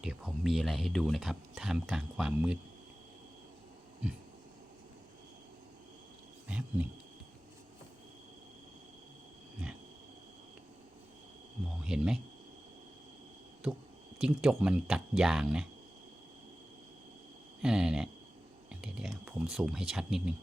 เดี๋ยวผมมีอะไรให้ดูนะครับ ท่ามกลางความมืดอืมแป๊บหนึ่งนะมองเห็นไหม ทุกจิ้งจกมันกัดยางนะนี่นเนี่ยเดี๋ยวเดี๋ยวผมซูมให้ชัดนิดนึง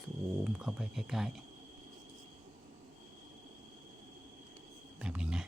ซูมเข้าไปใกล้ ๆ แบบหนึ่งนะ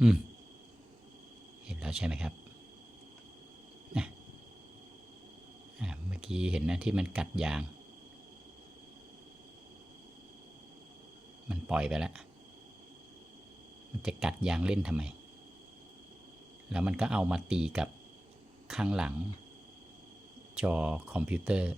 อืม เห็นแล้วใช่ไหมครับนะอ่าเมื่อกี้เห็นนะที่มันกัดยาง มันปล่อยไปแล้ว มันจะกัดยางเล่นทำไม แล้วมันก็เอามาตีกับข้างหลัง จอคอมพิวเตอร์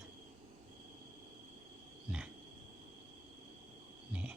นะนี่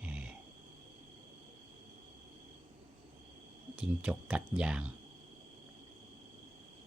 เอ่อ จิงจกกัดยาง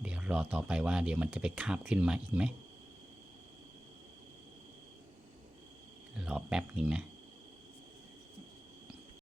เดี๋ยวรอต่อไปว่า เดี๋ยวมันจะไปคาบขึ้นมาอีกไหมรอแป๊บหนึ่งนะ